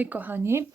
Hej kochani,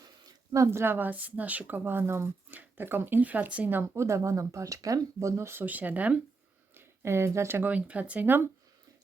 mam dla Was naszykowaną taką inflacyjną, udawaną paczkę bonusu 7. E, Dlaczego inflacyjną?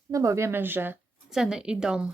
No bo wiemy, że ceny idą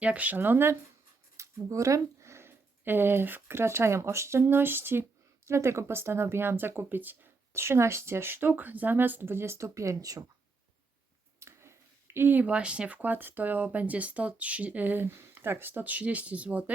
jak szalone w górę, e, wkraczają oszczędności, dlatego postanowiłam zakupić 13 sztuk zamiast 25. I właśnie wkład to będzie 103, y, tak, 130 zł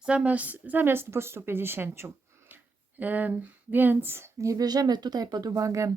zamiast, zamiast 250. Ym, Więc nie bierzemy tutaj pod uwagę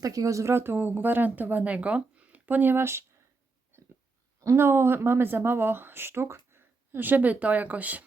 takiego zwrotu gwarantowanego, ponieważ no, mamy za mało sztuk, żeby to jakoś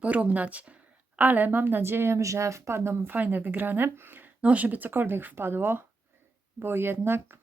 porównać. Ale mam nadzieję, że wpadną fajne wygrane. No, żeby cokolwiek wpadło, bo jednak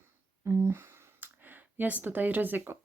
mm, jest tutaj ryzyko.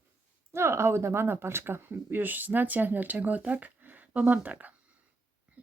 No, a udawana paczka. Już znacie dlaczego tak? Bo mam tak.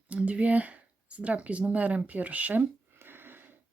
Dwie zdrabki z numerem pierwszym.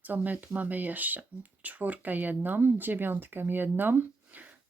Co my tu mamy jeszcze? Czwórkę jedną, dziewiątkę jedną,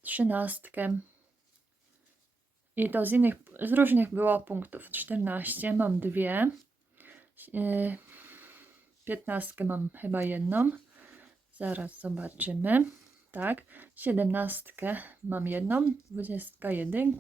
trzynastkę. I to z innych, z różnych było punktów. 14 mam dwie. Yy, 15 mam chyba jedną. Zaraz zobaczymy. Tak. 17 mam jedną. 21,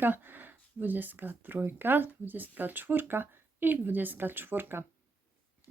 23, 24 i 24.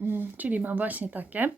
Mm, Czyli mam właśnie takie.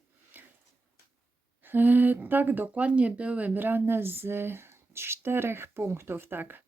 Yy, Tak dokładnie były brane z czterech punktów, tak.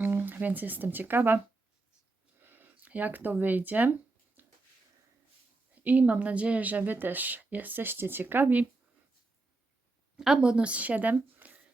Mm, Więc jestem ciekawa, jak to wyjdzie. I mam nadzieję, że Wy też jesteście ciekawi. A bonus 7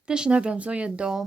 też nawiązuje do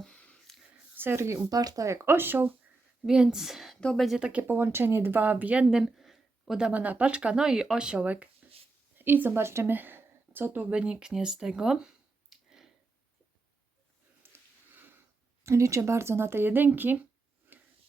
serii Uparta jak osioł, więc to będzie takie połączenie dwa w jednym. Udawana paczka, no i osiołek. I zobaczymy, co tu wyniknie z tego. Liczę bardzo na te jedynki,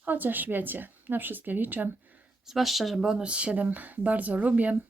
chociaż wiecie, na wszystkie liczę. Zwłaszcza, że bonus 7 bardzo lubię.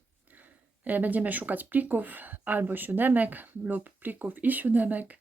E, Będziemy szukać plików albo siódemek lub plików i siódemek.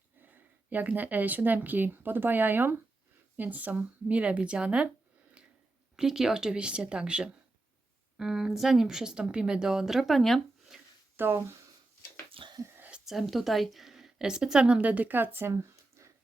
Jak e, siódemki podwajają, więc są mile widziane. Pliki oczywiście także. Mm, Zanim przystąpimy do drapania, to chcę tutaj e, specjalną dedykację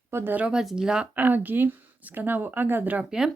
podarować dla Agi z kanału Aga Drapie.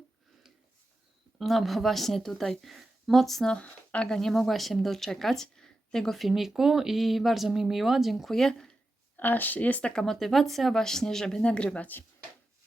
No bo właśnie tutaj mocno Aga nie mogła się doczekać tego filmiku i bardzo mi miło, dziękuję. Aż jest taka motywacja właśnie, żeby nagrywać.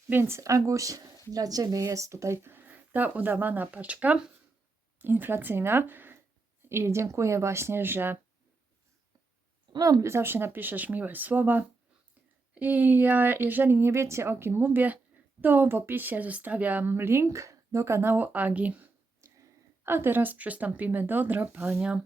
Więc Aguś, dla Ciebie jest tutaj ta udawana paczka inflacyjna i dziękuję właśnie, że no, zawsze napiszesz miłe słowa. I ja, jeżeli nie wiecie o kim mówię, to w opisie zostawiam link do kanału Agi. A teraz przystąpimy do drapania.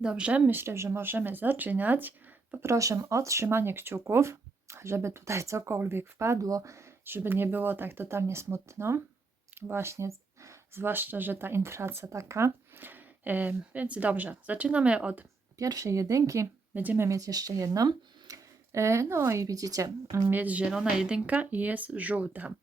Dobrze, myślę, że możemy zaczynać. Poproszę o trzymanie kciuków, żeby tutaj cokolwiek wpadło, żeby nie było tak totalnie smutno. Właśnie, zwłaszcza, że ta inflacja taka. Ym, Więc dobrze, zaczynamy od pierwszej jedynki. Będziemy mieć jeszcze jedną. E, No i widzicie, jest zielona jedynka i jest żółta.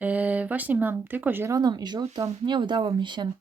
E, Właśnie mam tylko zieloną i żółtą. Nie udało mi się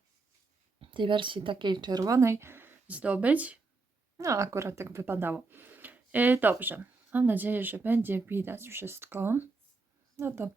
tej wersji takiej czerwonej zdobyć. No, akurat tak wypadało. E, Dobrze, mam nadzieję, że będzie widać wszystko. No to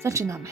zaczynamy.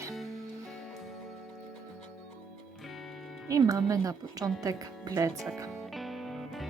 I mamy na początek plecak.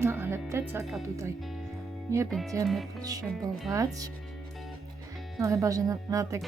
No, ale plecaka tutaj nie będziemy potrzebować. No chyba, że na, na te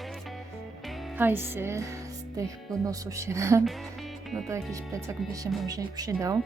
hajsy z tych bonusów 7, no to jakiś plecak by się może i przydał.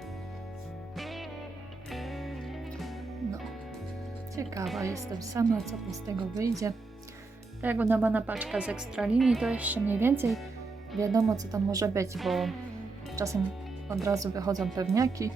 Ciekawa jestem sama, co z tego wyjdzie. Tak jak udawana paczka z ekstralinii, to jeszcze mniej więcej wiadomo, co tam może być, bo czasem od razu wychodzą pewniaki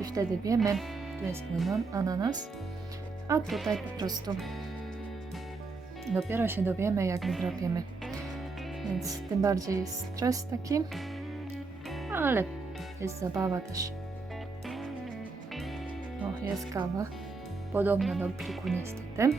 i wtedy wiemy, to jest anan- ananas. A tutaj po prostu dopiero się dowiemy, jak wydrapiemy. Więc tym bardziej jest stres taki, ale jest zabawa też. O, jest kawa. Podobna do pliku niestety.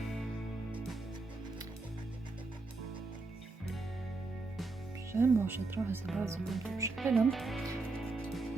Dobrze. może trochę zarazem tu przechylam.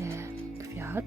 E, kwiat.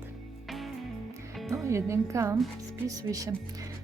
No, jedynka, spisuj się.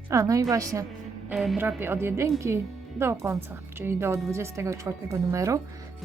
A, no i właśnie, e, drapię od jedynki do końca, czyli do 24 numeru,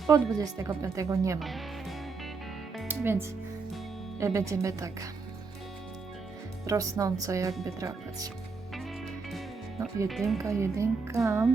bo 25 nie mam. Więc e, będziemy tak rosnąco jakby drapać. No, jedynka, jedynka.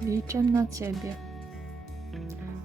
Liczę na ciebie.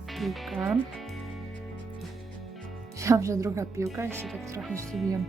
Piłka. Myślałam, że druga piłka, się tak trochę zdziwiłam,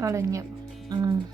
ale nie. Mm.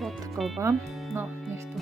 Podkowa. No, niech to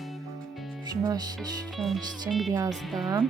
przynosi szczęście, gwiazda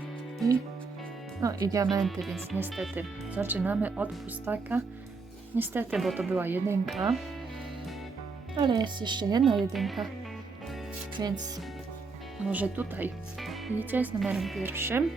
i no i diamenty, więc niestety zaczynamy od pustaka. Niestety, bo to była jedynka, ale jest jeszcze jedna jedynka, więc może tutaj. Widzicie, jest numerem pierwszym.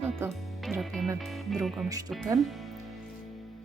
No to drapiemy drugą sztukę.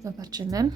Zobaczymy.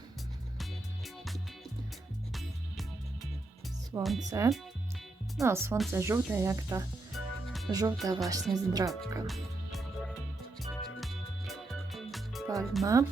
Słońce. No, słońce żółte jak ta żółta właśnie zdrabka. Palma.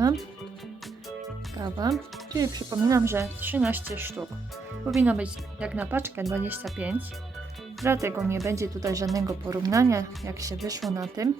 Karta. Kawa. Czyli przypominam, że 13 sztuk. Powinno być jak na paczkę 25. Dlatego nie będzie tutaj żadnego porównania, jak się wyszło na tym.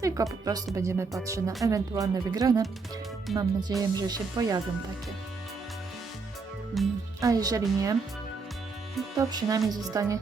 Tylko po prostu będziemy patrzeć na ewentualne wygrane. Mam nadzieję, że się pojawią takie. Mm, A jeżeli nie, to przynajmniej zostanie,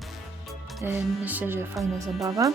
yy, myślę, że fajna zabawa.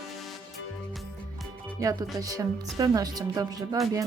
Ja tutaj się z pewnością dobrze bawię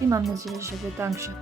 i mam nadzieję, że Wy także.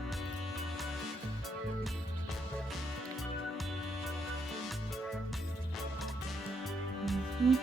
Mhm.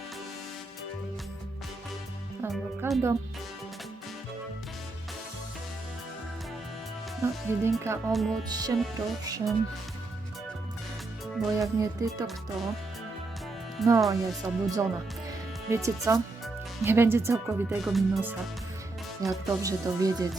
Awokado. No, jedynka, obudź się proszę. Bo jak nie ty, to kto? No, jest obudzona. Wiecie co? Nie będzie całkowitego minusa. Jak dobrze to wiedzieć.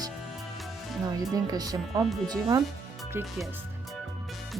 No, jedynkę się obudziłam. Plik jest.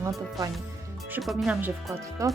No to fajnie. Przypominam, że wkład to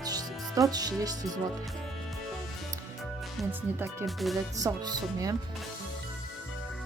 130 zł. Więc nie takie byle co w sumie.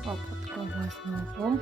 O, podkowa znowu.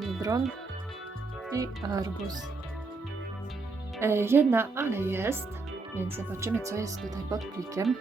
Biedron i arbuz. E, jedna, ale jest, więc zobaczymy, co jest tutaj pod plikiem.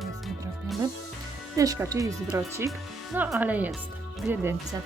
Zaraz Dyszka, czyli zwrocik, no ale jest w jedynce.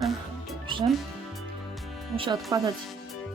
Aha, dobrze. Muszę odkładać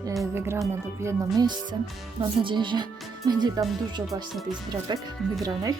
e, wygrane do w jedno miejsce. Mam nadzieję, że będzie tam dużo właśnie tych zdrapek wygranych.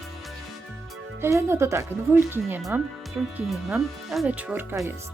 E, No to tak, dwójki nie mam, trójki nie mam, ale czwórka jest.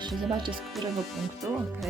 Jeszcze zobaczę z którego punktu, ok.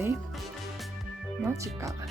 No ciekawe.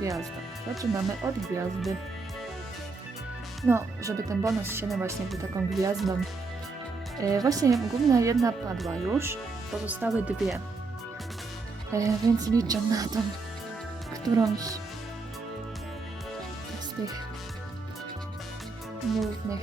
Gwiazda. Zaczynamy od gwiazdy. No, żeby ten bonus 7 właśnie był taką gwiazdą. E, właśnie główna jedna padła już, pozostały dwie. E, więc liczę na tą którąś z tych głównych.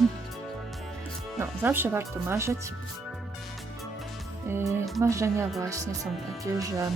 No, zawsze warto marzyć. Yy, marzenia właśnie są takie, że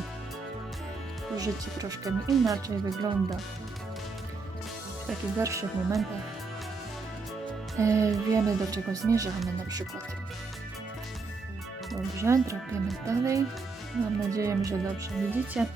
życie troszkę inaczej wygląda. W takich gorszych momentach yy, wiemy do czego zmierzamy na przykład. Dobrze, trafiamy dalej. Mam nadzieję, że dobrze widzicie.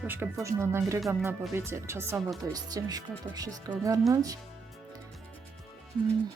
Troszkę późno nagrywam, no bo czasowo to jest ciężko to wszystko ogarnąć. Mm,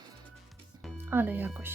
ale jakoś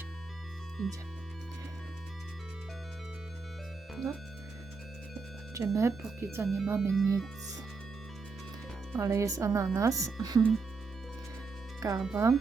idzie. Zobaczymy. Póki co nie mamy nic. Ale jest ananas. Kawa.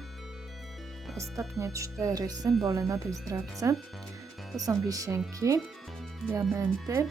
Ostatnie cztery symbole na tej zdrawce. To są wisienki, diamenty,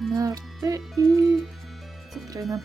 narty i cytryna.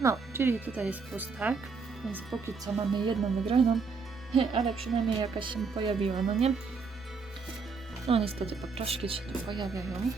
No, czyli tutaj jest pustak, więc póki co mamy jedną wygraną, ale przynajmniej jakaś się pojawiła, no nie? No niestety poproszki się tu pojawiają.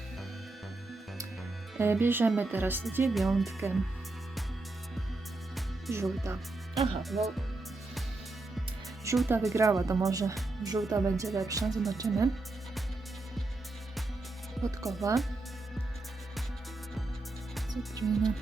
E, Bierzemy teraz dziewiątkę. Żółta. Aha, bo żółta wygrała, to może żółta będzie lepsza, zobaczymy. Podkowa. Cytryna.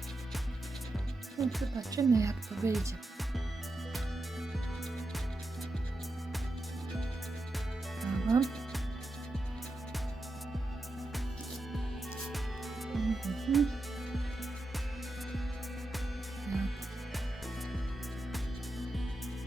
No, zobaczymy jak to wyjdzie. Ja.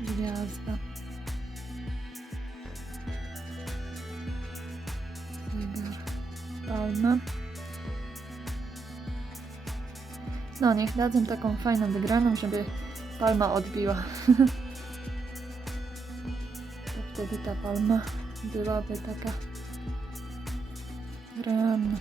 Gwiazda. Zegar. Palma. No, niech dadzą taką fajną wygraną, żeby palma odbiła. to wtedy ta palma byłaby taka realna.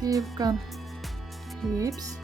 Piłka. Clips.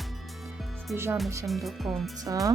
Zbliżamy się do końca.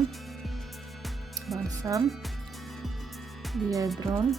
Balsam. Biedron.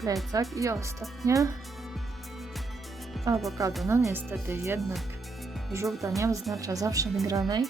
Plecak i ostatnia. Awokado. No niestety jednak żółta nie oznacza zawsze wygranej.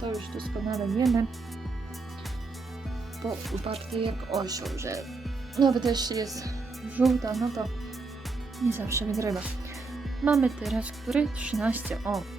To już doskonale wiemy. Po upadku jak osioł, że nawet jeśli jest żółta, no to nie zawsze wygrywa. Mamy teraz który? 13. O!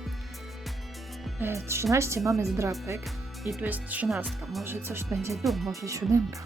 E, 13 mamy zdrapek i tu jest 13. Może coś będzie tu, może siódemka.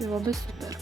Byłoby super.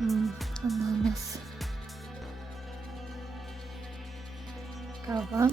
Mm, ananas. Kawa.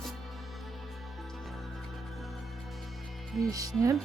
Wiśnie.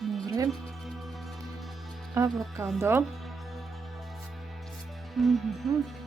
Chmury. Awokado. Mhm.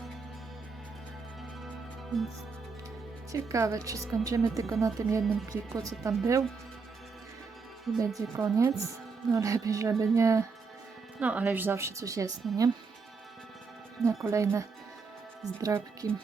Więc ciekawe, czy skończymy tylko na tym jednym pliku, co tam był. I będzie koniec. No lepiej, żeby nie. No, ale już zawsze coś jest, no nie? Na kolejne zdrabki.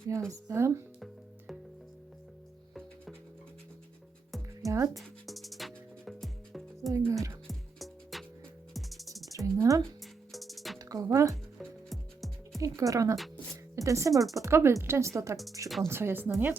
Gwiazda. Kwiat. Korona. Ten symbol podkowy często tak przy końcu jest, no nie?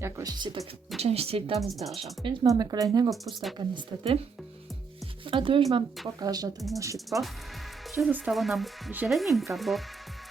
Jakoś się tak częściej tam zdarza. Więc mamy kolejnego pustaka niestety. A tu już Wam pokażę tak na szybko, że została nam zieleninka, bo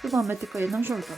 tu mamy tylko jedną żółtą,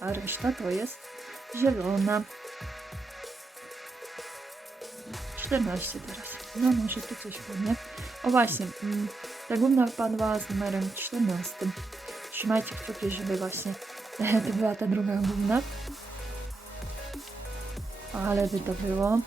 a reszta to jest zielona. 14 teraz. No może tu coś powiem. O właśnie, mm, ta główna wpadła z numerem 14. Trzymajcie kciuki, żeby właśnie to była ta druga główna. Ale by to było.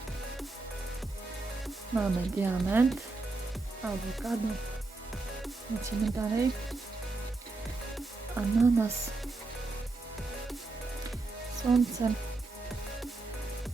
Mamy diament. Awokado. Lecimy dalej. Ananas. Słońce.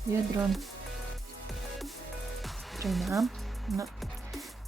Biedron. Cytryna. No.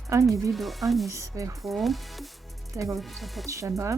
Ani widu, ani słychu. Tego, co potrzeba.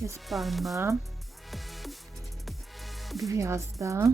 Jest palma. Gwiazda.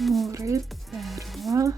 Mury, perła.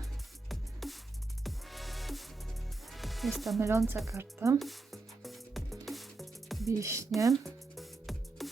Jest ta myląca karta. Wiśnie.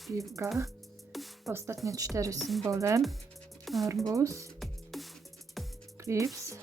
Piłka. Ostatnie cztery symbole. Arbuz. Clips.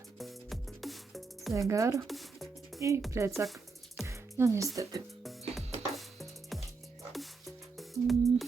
Zegar. I plecak. No niestety. Mm.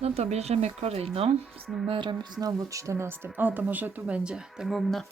No to bierzemy kolejną z numerem znowu 14. O, to może tu będzie ta główna.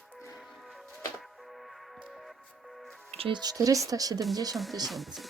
Czyli 470 tysięcy.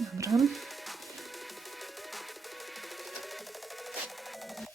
Dobra.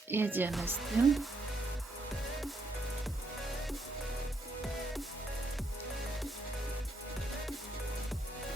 Jedziemy z tym.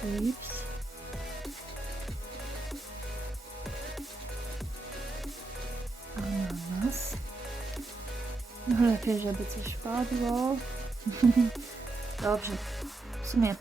Clips. Lepiej, żeby coś padło. Dobrze. W sumie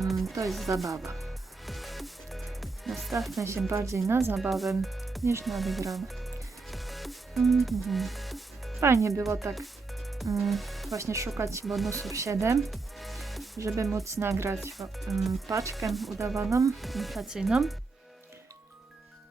mm, to jest zabawa. Nastawmy się bardziej na zabawę niż na wygrane. Mhm. Fajnie było tak mm, właśnie szukać bonusów 7. żeby móc nagrać um, paczkę udawaną, inflacyjną.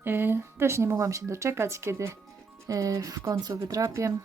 Y, Też nie mogłam się doczekać, kiedy y, w końcu wydrapię.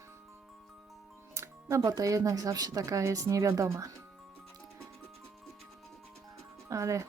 No bo to jednak zawsze taka jest niewiadoma. Ale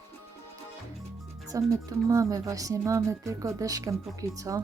co my tu mamy? Właśnie mamy tylko deszkę póki co.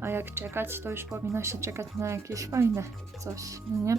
A jak czekać, to już powinno się czekać na jakieś fajne coś, no nie?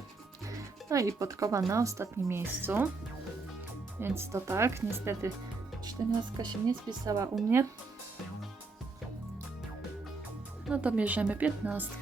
No i podkowa na ostatnim miejscu. Więc to tak, niestety 14 się nie spisała u mnie. No to bierzemy 15.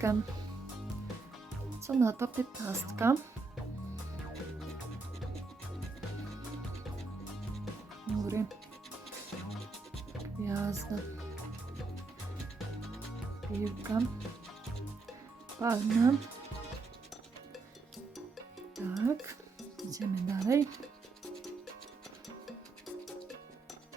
Co na to 15? Góry. Gwiazda. Piłka. Palma. Tak. Idziemy dalej.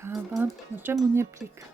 Kawa. No czemu nie plik?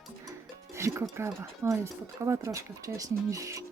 Tylko kawa. O, jest podkowa troszkę wcześniej niż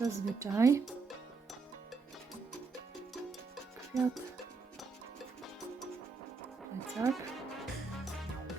zazwyczaj. Kwiat. Plecak.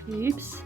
Klips.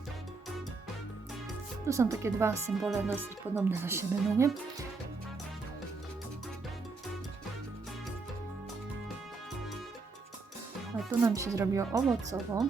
Tu są takie dwa symbole dosyć podobne do siebie, no nie? A tu nam się zrobiło owocowo,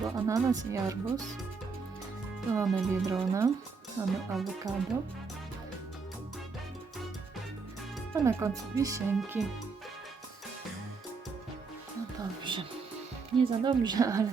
bo ananas i arbuz. Tu mamy biedrona, mamy awokado. A na końcu wisienki. No dobrze. Nie za dobrze, ale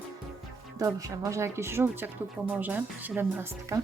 dobrze. Może jakiś żółciak tu pomoże. Siedemnastka.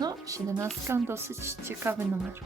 No, siedemnastka dosyć ciekawy numer.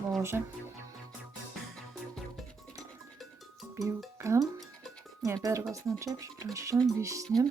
Może. Piłka. Nie, berła znaczy, przepraszam, wiśnie.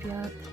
Kwiat.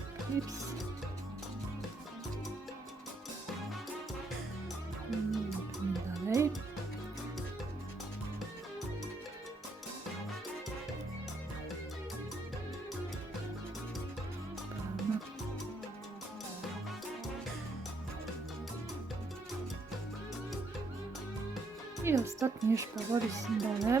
I ostatni już powoli symbole.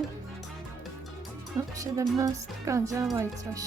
No, siedemnastka, działaj coś.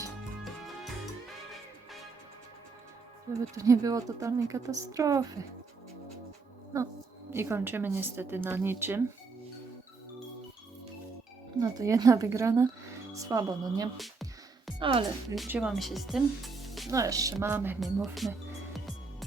Żeby to nie było totalnej katastrofy. No, i kończymy niestety na niczym. No to jedna wygrana. Słabo, no nie? Ale liczyłam się z tym. No jeszcze mamy, nie mówmy.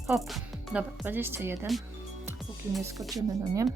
Hop, dobra, 21. Póki nie skoczymy, no nie?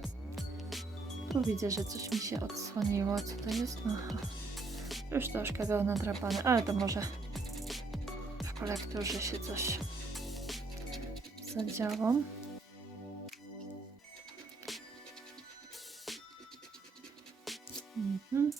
Tu widzę, że coś mi się odsłoniło. Co to jest? Aha. Już troszkę było nadrapane, ale to może w kolektorze się coś zadziało. Mhm.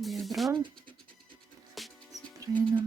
Biedron. Cytryna.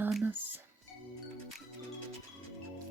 Ananas.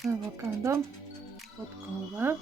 Awokado. Podkowa.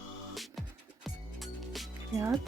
Kwiat.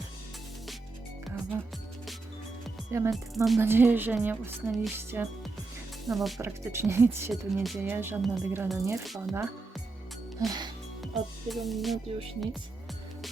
Kawa. Diament, mam nadzieję, że nie usnęliście. No bo praktycznie nic się tu nie dzieje, żadna wygrana nie wpada. Od tylu minut już nic.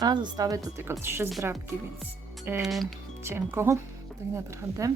A zostały to tylko trzy zdrabki, więc yy, cienko. Tak naprawdę.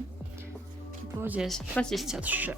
Było 10, 23.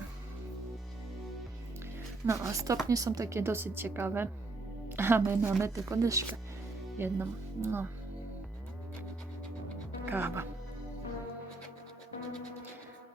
No a stopnie są takie dosyć ciekawe. A my mamy tylko dyszkę. Jedną. No. Kawa.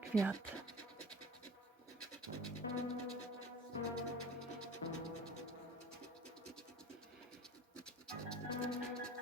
Kwiat.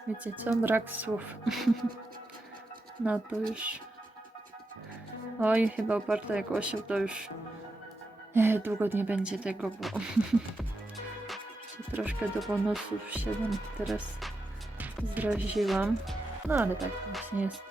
Wiecie co? Brak słów. no to już. Oj, chyba oparta jak osioł to już długo nie będzie tego, bo troszkę do bonusów się wam teraz zraziłam. No ale tak właśnie jest.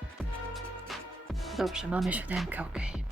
Dobrze, mamy siódemkę, okej.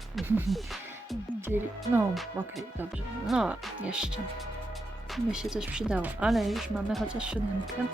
Czyli, no, okej, dobrze. No, jeszcze by się coś przydało, ale już mamy chociaż siódemkę.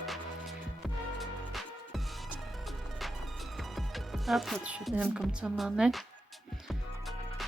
A pod siódemką co mamy?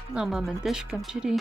No, mamy dyszkę, czyli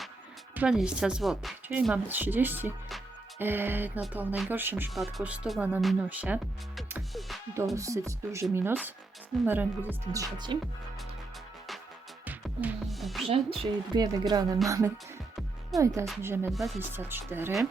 20 zł, czyli mamy 30. E, no to w najgorszym przypadku 100 na minusie. Dosyć duży minus z numerem 23. Mm, Dobrze, czyli dwie wygrane mamy. No i teraz bierzemy 24.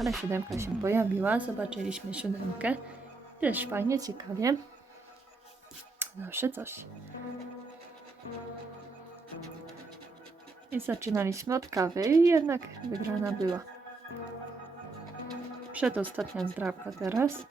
Ale siódemka się pojawiła. Zobaczyliśmy siódemkę. Też fajnie, ciekawie. Zawsze coś. I zaczynaliśmy od kawy jednak wygrana była. Przedostatnia zdrabka teraz.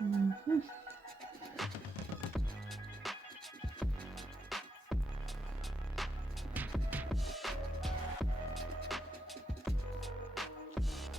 Mhm.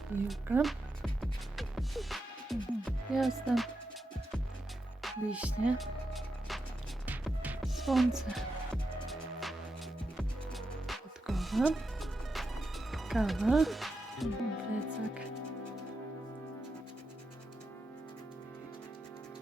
Piłka. Gwiazda. Wiśnie. Słońce. Podkowa. Kawa. Plecak.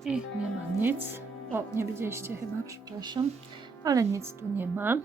I nie ma nic. O, nie widzieliście chyba, przepraszam. Ale nic tu nie ma.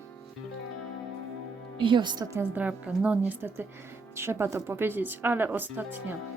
I ostatnia zdrabka. No niestety trzeba to powiedzieć, ale ostatnia.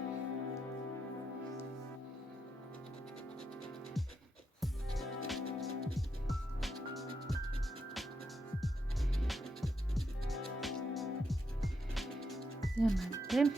Diamenty.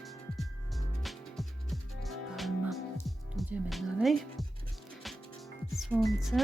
Palma. Idziemy dalej. Słońce.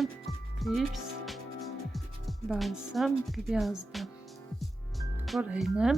Clips. Balsam. Gwiazda. Kolejne.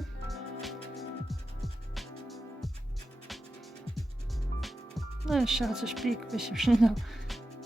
No jeszcze chociaż plik by się przydał.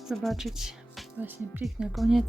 Zobaczyć właśnie plik na koniec.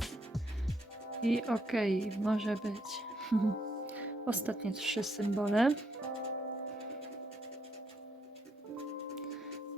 I okej, może być. Ostatnie trzy symbole.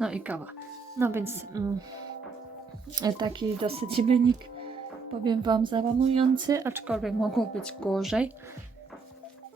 No i kawa. No więc mm, taki dosyć wynik, powiem Wam, załamujący, aczkolwiek mogło być gorzej.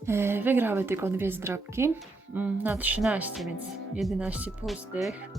E, Wygrały tylko dwie zdrabki mm, na 13, więc 11 pustych.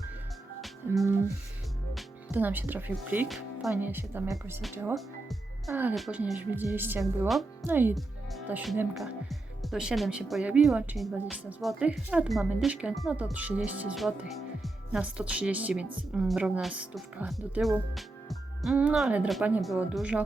Mm, To nam się trafił plik. Fajnie się tam jakoś zaczęło. Ale później już widzieliście jak było. No i ta siódemka to 7 się pojawiło, czyli 20 zł. A tu mamy dyszkę, no to 30 zł na 130, więc mm, równa stówka do tyłu. Mm, No ale drapania było dużo.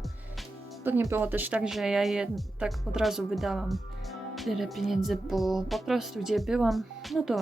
To nie było też tak, że ja je tak od razu wydałam tyle pieniędzy, bo po prostu gdzie byłam, no to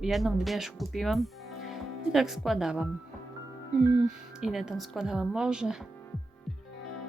jedną, dwie kupiłam i tak składałam. Mm, ile tam składałam? Może,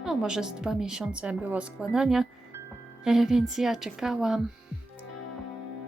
no może z dwa miesiące było składania, e, więc ja czekałam.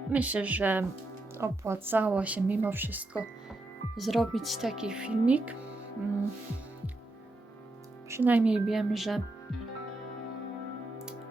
Myślę, że opłacało się mimo wszystko zrobić taki filmik. Mm, Przynajmniej wiem, że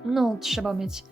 no trzeba mieć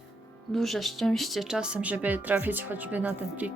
duże szczęście czasem, żeby trafić choćby na ten plik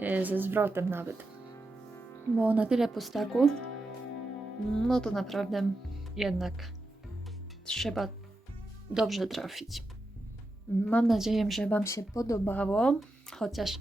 e, ze zwrotem nawet. Bo na tyle pustaków, no to naprawdę jednak trzeba dobrze trafić. Mam nadzieję, że Wam się podobało, chociaż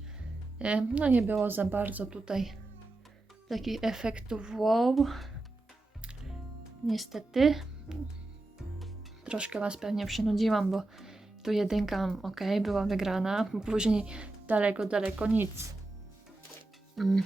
e, no nie było za bardzo tutaj takich efektów wow. Niestety troszkę Was pewnie przynudziłam, bo tu jedynka ok, była wygrana, później daleko, daleko nic. Mm.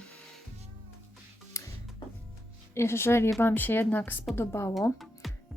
Jeżeli Wam się jednak spodobało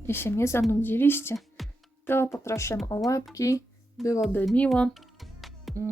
i się nie zanudziliście, to poproszę o łapki. Byłoby miło,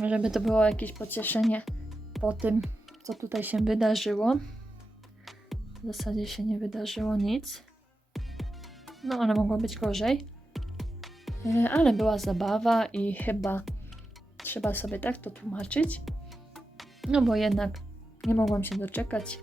żeby to było jakieś pocieszenie po tym, co tutaj się wydarzyło. W zasadzie się nie wydarzyło nic. No, ale mogło być gorzej. E, Ale była zabawa i chyba trzeba sobie tak to tłumaczyć. No bo jednak nie mogłam się doczekać,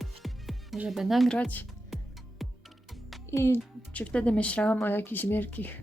żeby nagrać. I czy wtedy myślałam o jakichś wielkich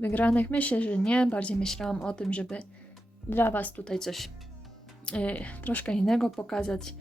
wygranych? Myślę, że nie. Bardziej myślałam o tym, żeby dla Was tutaj coś e, troszkę innego pokazać,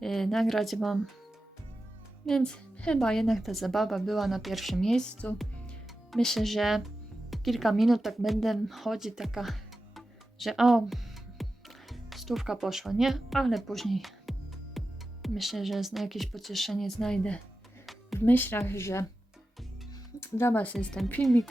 e, nagrać Wam. Więc chyba jednak ta zabawa była na pierwszym miejscu. myślę, że kilka minut tak będę chodzić taka, że o, stówka poszła, nie? Ale później myślę, że jakieś pocieszenie znajdę w myślach, że dla Was jest ten filmik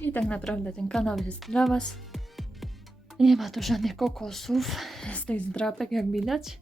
i tak naprawdę ten kanał jest dla Was. Nie ma tu żadnych kokosów z tych zdrapek, jak widać,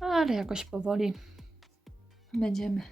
ale jakoś powoli będziemy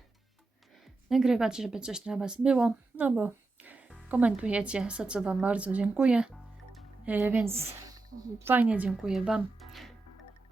nagrywać, żeby coś dla Was było, no bo komentujecie, za co Wam bardzo dziękuję. E, Więc fajnie dziękuję Wam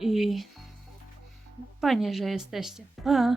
i fajnie, że jesteście. Pa!